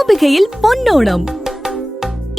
ശോഭികയിൽ പൊന്നോണം.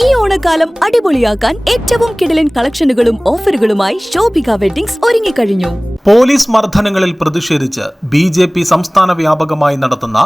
ഈ ഓണക്കാലം അടിപൊളിയാക്കാൻ ഏറ്റവും കിടലൻ കളക്ഷനുകളും ഓഫറുകളുമായി ശോഭിക വെഡിങ്സ് ഒരുങ്ങിക്കഴിഞ്ഞു. പോലീസ് മർദ്ദനങ്ങളിൽ പ്രതിഷേധിച്ച് ബി ജെ പി സംസ്ഥാന വ്യാപകമായി നടത്തുന്ന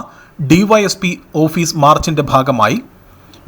ഡിവൈഎസ്പി ഓഫീസ് മാർച്ചിന്റെ ഭാഗമായി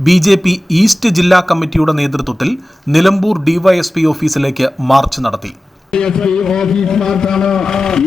ബി ജെ പി ഈസ്റ്റ് ജില്ലാ കമ്മിറ്റിയുടെ നേതൃത്വത്തിൽ നിലമ്പൂർ ഡിവൈഎസ്പി ഓഫീസിലേക്ക് മാർച്ച് നടത്തി. എസ് ഐ ഓഫീസർമാർക്കാണ്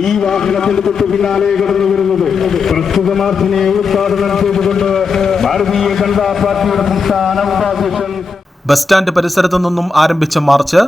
ഈ വാഹനത്തിന്റെ തൊട്ടു പിന്നാലെ കടന്നു വരുന്നത്. പ്രസ്തുത മാർച്ചിനെ ഉദ്ഘാടനം ചെയ്തുകൊണ്ട് ഭാരതീയ ജനതാ പാർട്ടിയുടെ സംസ്ഥാന ഉപാധ്യക്ഷൻ ബസ് സ്റ്റാൻഡ് പരിസരത്തു നിന്നും ആരംഭിച്ച മാർച്ച്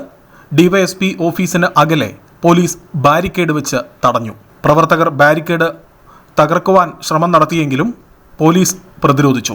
ഡിവൈഎസ്പി ഓഫീസിന് അകലെ പോലീസ് ബാരിക്കേഡ് വെച്ച് തടഞ്ഞു. പ്രവർത്തകർ ബാരിക്കേഡ് തകർക്കുവാൻ ശ്രമം നടത്തിയെങ്കിലും പോലീസ് പ്രതിരോധിച്ചു.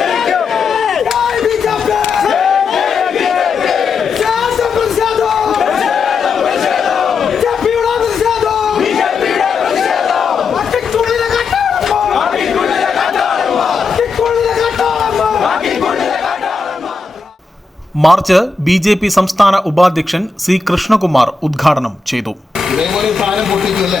മാർച്ച് ബി ജെ പി സംസ്ഥാന ഉപാധ്യക്ഷൻ സി കൃഷ്ണകുമാർ ഉദ്ഘാടനം ചെയ്തു. ഇതേപോലെ സാധനം പൊട്ടിക്കല്ലേ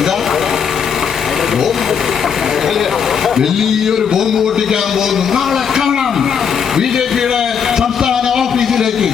ഇതാ? വലിയൊരു ബോംബ് പൊട്ടിക്കാൻ പോകുന്നു. നാളെ കാണാം ബി ജെ പിയുടെ സംസ്ഥാന ഓഫീസിലേക്ക്.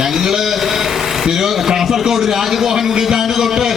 ഞങ്ങൾ തിരു കാസർഗോഡ് രാജ്മോഹൻ ഉണ്ണിത്താണ്ട് തൊട്ട്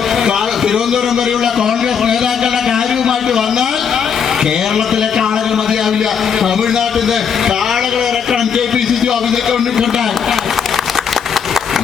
തിരുവനന്തപുരം വരെയുള്ള കോൺഗ്രസ് നേതാക്കളുടെ കാര്യവുമായിട്ട് വന്നാൽ കേരളത്തിലെ കാളകൾ മതിയാവില്ല. തമിഴ്നാട്ടിന്റെ കാളകൾ ഇറക്കണം കെ പി സി സി ഓഫീസിലേക്ക് കൊണ്ടിട്ടുണ്ടായി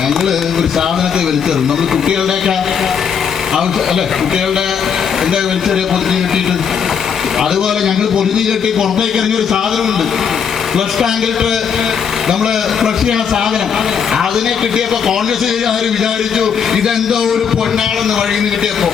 ഞങ്ങൾ ഒരു സാധനത്തെ വലിച്ചെറും നമ്മൾ കുട്ടികളുടെയൊക്കെ ആവശ്യം അല്ലെ? കുട്ടികളുടെ എന്താ വലിച്ചെറിയ പൊതിഞ്ഞ് കെട്ടിയിട്ട്? അതുപോലെ ഞങ്ങൾ പൊതിഞ്ഞ് കെട്ടി പുറത്തേക്ക് ഇറങ്ങിയ ഒരു സാധനമുണ്ട്. ഫ്ലഷ് ടാങ്കിലിട്ട് നമ്മൾ ഫ്ലഷ് ചെയ്യണ സാധനം. അതിനെ കിട്ടിയപ്പോൾ കോൺഗ്രസ് അവർ വിചാരിച്ചു ഇതെന്തോ ഒരു പൊന്നാണെന്ന് വഴിയിൽ നിന്ന് കിട്ടിയപ്പോ.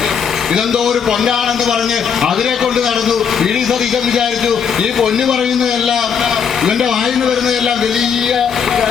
ഇതെന്തോ ഒരു പൊന്നാണെന്ന് പറഞ്ഞ് അതിനെ കൊണ്ട് നടന്നു. ഇ ഡി വിചാരിച്ചു ഈ പൊന്ന് പറയുന്നതെല്ലാം ഇവന്റെ നിന്ന് വരുന്നതെല്ലാം വലിയ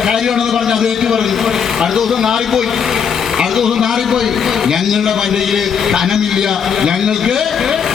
കാര്യമാണെന്ന് പറഞ്ഞ് അത് ഏറ്റു പറഞ്ഞു. അടുത്ത ദിവസം നാറിപ്പോയി. അടുത്ത ദിവസം നാറിപ്പോയി. ഞങ്ങളുടെ മണ്ടയിൽ ധനമില്ല. ഞങ്ങൾക്ക്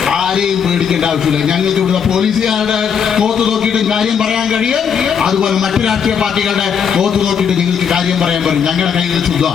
ആരെയും പേടിക്കേണ്ട ആവശ്യമില്ല. ഞങ്ങൾക്ക് ഇവിടുത്തെ പോലീസുകാരുടെ കോത്ത് നോക്കിയിട്ട് കാര്യം പറയാൻ കഴിയും. അതുപോലെ മറ്റു രാഷ്ട്രീയ പാർട്ടികളുടെ കോത്ത് നോക്കിയിട്ട് നിങ്ങൾക്ക് കാര്യം പറയാൻ പറയും ഞങ്ങളുടെ കയ്യിൽ ശുദ്ധ.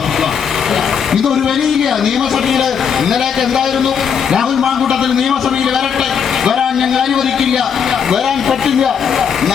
ഇതൊരു വലിയ നിയമസഭയിൽ ഇന്നലെയൊക്കെ എന്തായിരുന്നു? രാഹുൽ മാങ്കൂട്ടത്തിൽ നിയമസഭയിൽ വരട്ടെ. വരാൻ ഞങ്ങൾ അനുവദിക്കില്ല. വരാൻ പറ്റില്ല.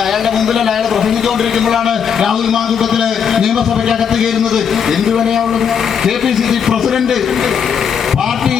അയാളുടെ രാഹുൽ മാങ്കൂട്ടത്തിൽ നിയമസഭയ്ക്കകത്ത് കയറുന്നത് എന്ത് വിലയാവുള്ളത് K P C C president party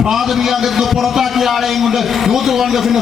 പ്രാഥമിക അംഗത്വം പുറത്താക്കിയ ആളെയും കൊണ്ട് യൂത്ത് കോൺഗ്രസിന്റെ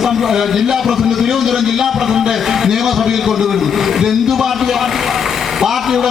ജില്ലാ പ്രസിഡന്റ് തിരുവനന്തപുരം ജില്ലാ പ്രസിഡന്റ് നിയമസഭയിൽ കൊണ്ടുവരുന്നു. ഇതെന്തു പാർട്ടിയാണ് പാർട്ടിയുടെ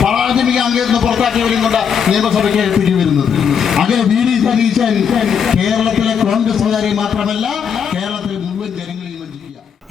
പ്രാഥമിക അംഗത്വം പുറത്താക്കിയവരെയും കൊണ്ട് നിയമസഭയ്ക്ക് പിരിവരുന്നത് അങ്ങനെ വി ഡി സതീശൻ കേരളത്തിലെ കോൺഗ്രസുകാരെ മാത്രമല്ല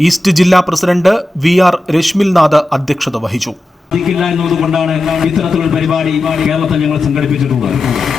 ഈസ്റ്റ് ജില്ലാ പ്രസിഡന്റ് വി ആർ രശ്മിൽനാഥ് അധ്യക്ഷത വഹിച്ചു. സാധിക്കില്ല എന്നതുകൊണ്ടാണ് ഇത്തരത്തിലുള്ള പരിപാടി കേരളത്തിൽ ഞങ്ങൾ സംഘടിപ്പിച്ചിട്ടുള്ളത്.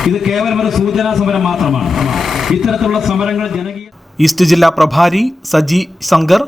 ഇത് കേവലം ഒരു സൂചനാ സമരം മാത്രമാണ്. ഇത്തരത്തിലുള്ള സമരങ്ങൾ ജനകീയ ഈസ്റ്റ് ജില്ലാ പ്രഭാരി സജി ശങ്കർ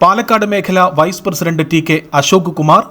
പാലക്കാട് മേഖല vice president T K Ashok Kumar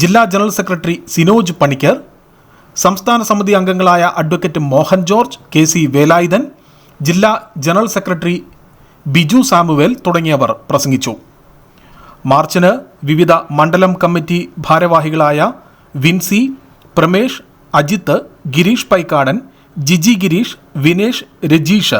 ജില്ലാ ജനറൽ സെക്രട്ടറി സിനോജ് പണിക്കർ സംസ്ഥാന സമിതി അംഗങ്ങളായ advocate Mohan George K C Velayudhan ജില്ലാ ജനറൽ സെക്രട്ടറി ബിജു സാമുവേൽ തുടങ്ങിയവർ പ്രസംഗിച്ചു. മാർച്ചിന് വിവിധ മണ്ഡലം കമ്മിറ്റി ഭാരവാഹികളായ വിൻസി പ്രമേഷ് അജിത്ത് ഗിരീഷ് പൈക്കാടൻ ജിജി ഗിരീഷ് വിനേഷ് രജീഷ്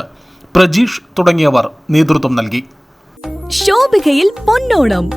പ്രജീഷ് തുടങ്ങിയവർ നേതൃത്വം നൽകി. ശോഭികയിൽ പൊന്നോണം.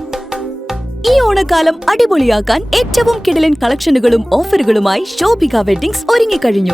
ഈ ഓണക്കാലം അടിപൊളിയാക്കാൻ ഏറ്റവും കിടലൻ കളക്ഷനുകളും ഓഫറുകളുമായി ശോഭിക വെഡിങ്സ് ഒരുങ്ങിക്കഴിഞ്ഞു.